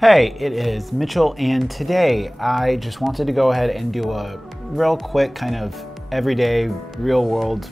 Hey, it is Mitchell, and today I just wanted to go ahead and do a real quick kind of everyday, real world,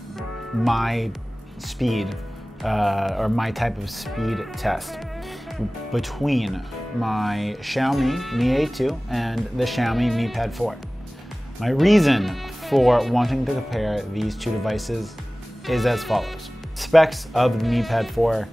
my speed uh, or my type of speed test between my Xiaomi Mi A2 and the Xiaomi Mi Pad 4. My reason for wanting to compare these two devices is as follows. Specs of the Mi Pad 4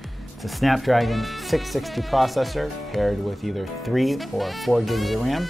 it's a Snapdragon 660 processor paired with either 3 or 4 gigs of RAM.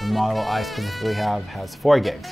The model I specifically have has 4 gigs.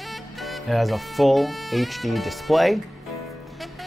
It has a full HD display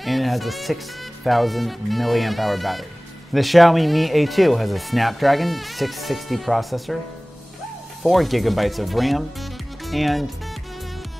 and it has a 6000 milliamp hour battery. The Xiaomi Mi A2 has a Snapdragon 660 processor, 4 gigabytes of RAM, and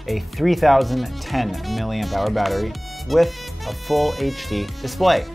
a 3010 milliamp hour battery with a full HD display.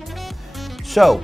So,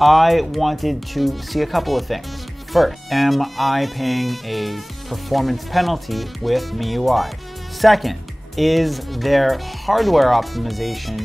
I wanted to see a couple of things. First, am I paying a performance penalty with MIUI? Second, is there hardware optimization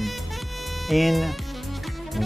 in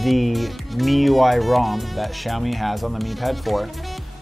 the MIUI ROM that Xiaomi has on the Mi Pad 4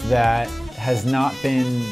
that has not been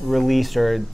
released or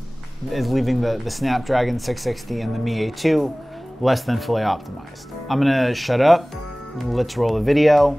is leaving the, the Snapdragon 660 and the Mi A2 less than fully optimized. I'm gonna shut up, let's roll the video.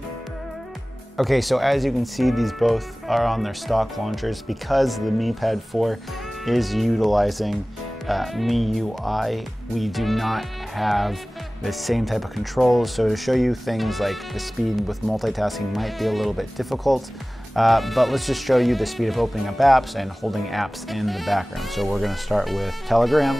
Okay, so as you can see, these both are on their stock launchers because the Mi Pad 4 is utilizing uh, MIUI. We do not have the same type of controls. So to show you things like the speed with multitasking might be a little bit difficult. Uh, but let's just show you the speed of opening up apps and holding apps in the background. So we're gonna start with Telegram.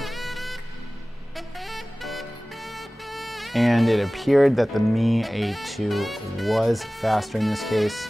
And it appeared that the Mi A2 was faster in this case.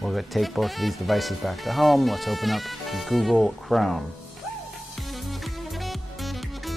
We'll take both of these devices back to home. Let's open up Google Chrome.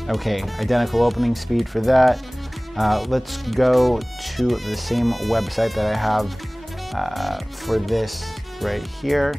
Okay, identical opening speed for that. Uh, let's go to the same website that I have uh, for this right here.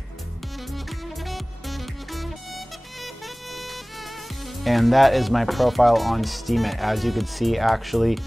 And that is my profile on Steemit. As you can see, actually,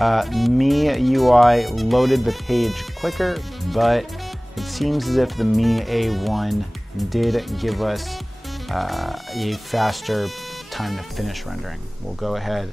uh, MIUI loaded the page quicker, but it seems as if the Mi A1 did give us uh, a faster time to finish rendering. We'll go ahead,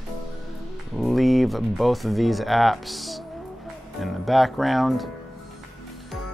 leave both of these apps in the background.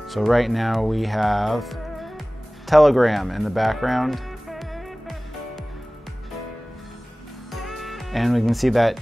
So right now we have Telegram in the background. And we can see that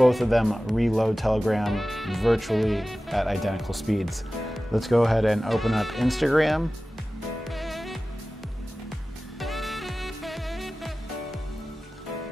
both of them reload Telegram virtually at identical speeds. Let's go ahead and open up Instagram.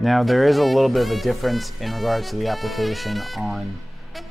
Now there is a little bit of a difference in regards to the application on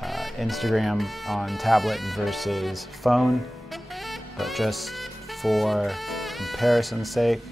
uh, Instagram on tablet versus phone, but just for comparison's sake,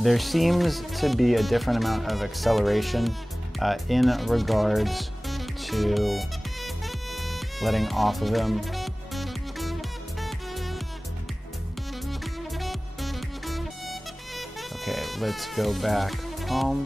there seems to be a different amount of acceleration uh, in regards to letting off of them Okay, let's go back home.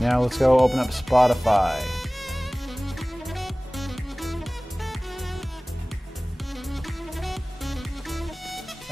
Now let's go open up Spotify.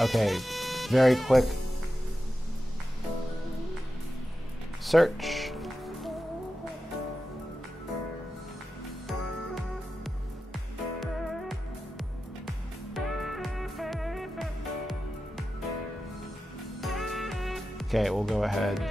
Okay, very quick search. Okay, we'll go ahead.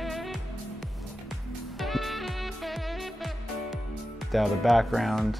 Down the background.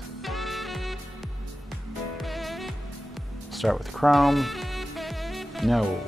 Start with Chrome. No.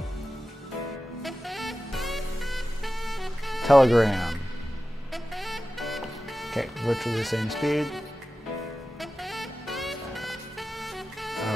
Telegram. Okay, virtually the same speed.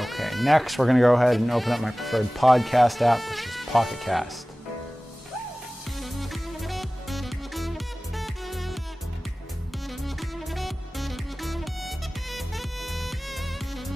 Okay, next we're gonna go ahead and open up my preferred podcast app, which is Pocket Cast.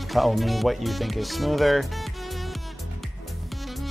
Tell me what you think is smoother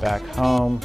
back home.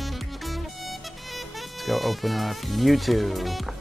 Let's go open up YouTube.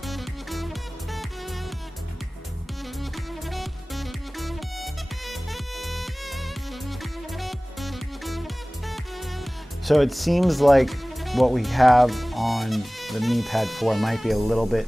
So it seems like what we have on the Mi Pad 4 might be a little bit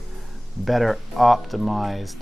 better optimized.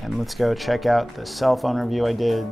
And let's go check out the cell phone review I did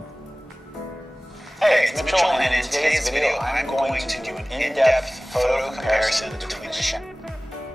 Hey, it's Mitchell, and in today's video, I'm going to do an in-depth photo comparison between the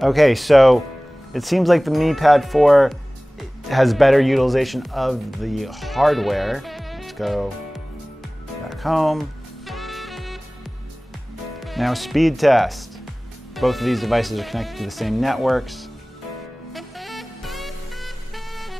Okay, so it seems like the Mi Pad 4 has better utilization of the hardware. Let's go back home. Now speed test. Both of these devices are connected to the same networks.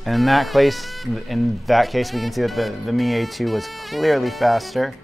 And in that case, in that case, we can see that the, the Mi A2 was clearly faster.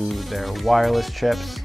To their wireless chips,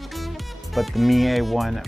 but the Mi A1,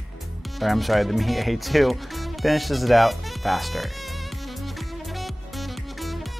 or I'm sorry, the Mi A2 finishes it out faster.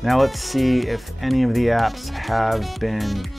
Now let's see if any of the apps have been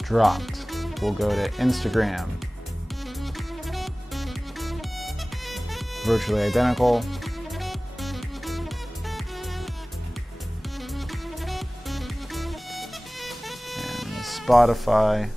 dropped. We'll go to Instagram. Virtually identical. Spotify.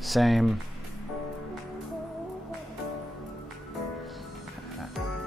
Same.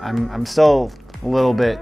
I'm, I'm still a little bit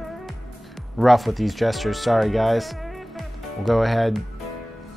rough with these gestures. Sorry, guys. We'll go ahead,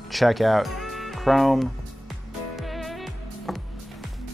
check out Chrome.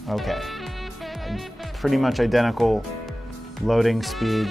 Okay. Pretty much identical loading speed.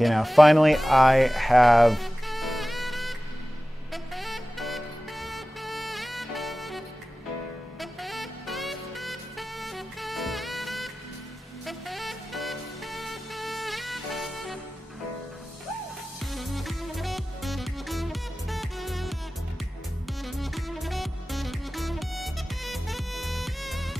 Okay, now finally I have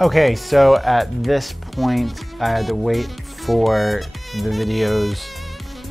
Okay, so at this point, I had to wait for the videos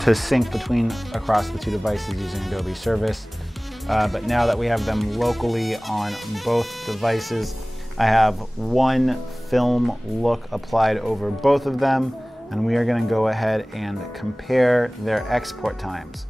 to sync between across the two devices using Adobe Service. Uh, but now that we have them locally on both devices, I have one film look applied over both of them, and we are gonna go ahead and compare their export times.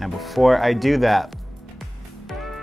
Now before I do that,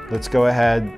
let's go ahead,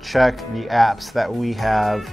check the apps that we have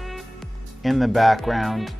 in the background.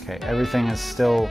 Okay, everything is still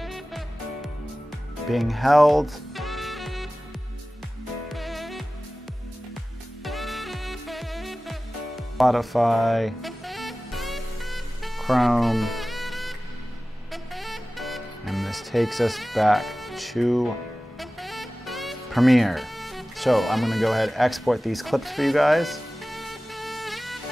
being held. Spotify, Chrome, and this takes us back to Premiere. So I'm gonna go ahead and export these clips for you guys.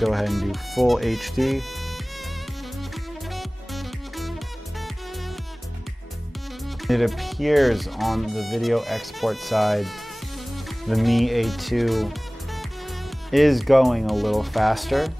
Go ahead and do full HD. It appears on the video export side, the Mi A2 is going a little faster.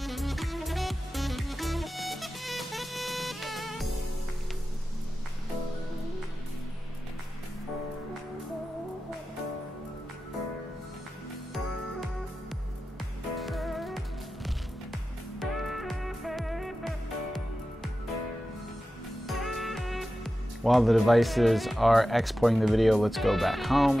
While the devices are exporting the video, let's go back home.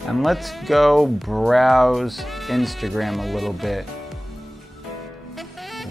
And let's go browse Instagram a little bit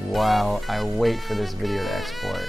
while I wait for this video to export.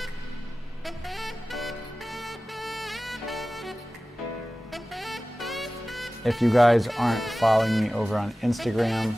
If you guys aren't following me over on Instagram,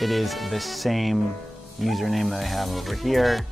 it is the same username that I have over here.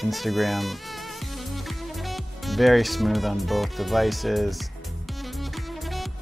Instagram, very smooth on both devices.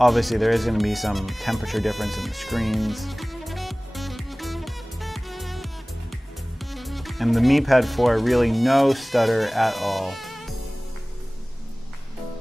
Obviously there is gonna be some temperature difference in the screens. And the Mi Pad 4, really no stutter at all.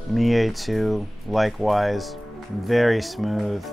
Mi A2, likewise, very smooth.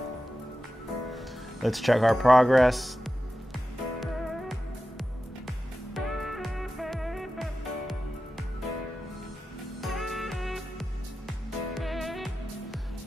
Let's check our progress.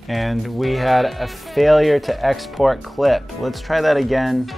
And we had a failure to export clip. Let's try that again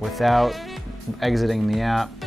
without exiting the app.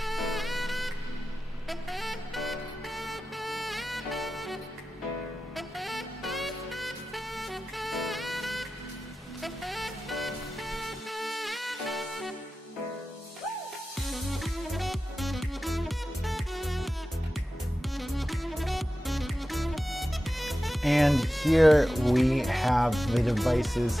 And here we have the devices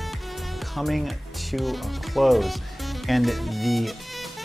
coming to a close. And the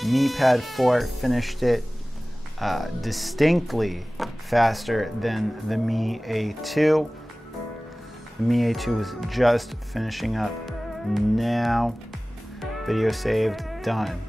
Mi Pad 4 finished it uh, distinctly faster than the Mi A2. The Mi A2 was just finishing up now. Video saved, done.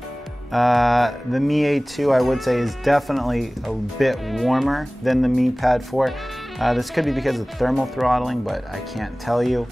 Uh, the Mi A2 I would say is definitely a bit warmer than the Mi Pad 4. Uh, this could be because of thermal throttling, but I can't tell you.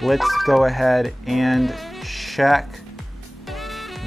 Let's go ahead and check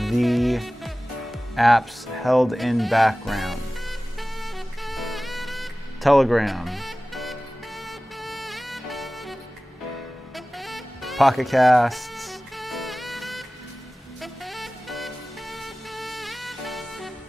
the apps held in background. Telegram. Pocket Casts.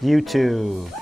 YouTube.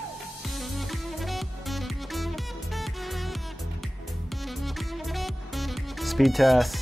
Speed test.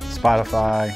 Spotify.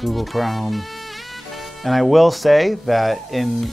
Google Chrome. And I will say that in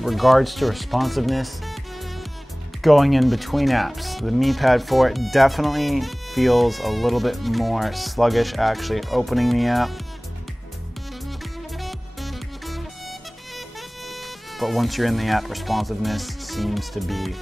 regards to responsiveness, going in between apps, the Mi Pad 4 definitely feels a little bit more sluggish actually opening the app. But once you're in the app, responsiveness seems to be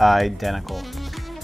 identical.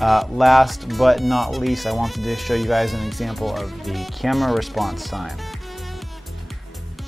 Uh, last but not least, I wanted to show you guys an example of the camera response time.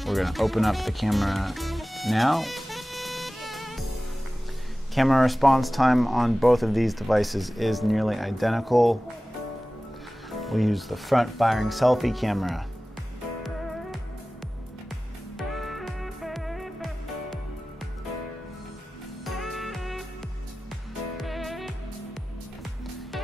We're going to open up the camera now. Camera response time on both of these devices is nearly identical. We'll use the front firing selfie camera.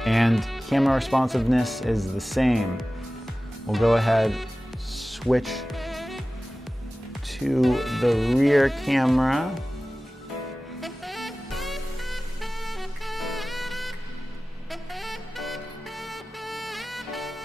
And camera responsiveness is the same. We'll go ahead, switch to the rear camera.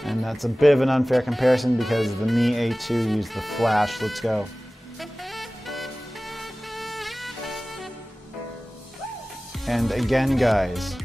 And that's a bit of an unfair comparison because the Mi A2 used the flash. Let's go. And again, guys,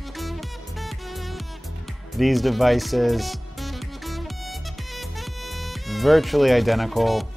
these devices virtually identical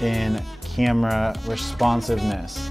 in camera responsiveness.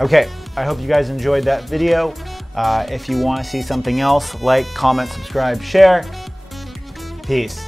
Okay, I hope you guys enjoyed that video. Uh, if you want to see something else, like, comment, subscribe, share. Peace.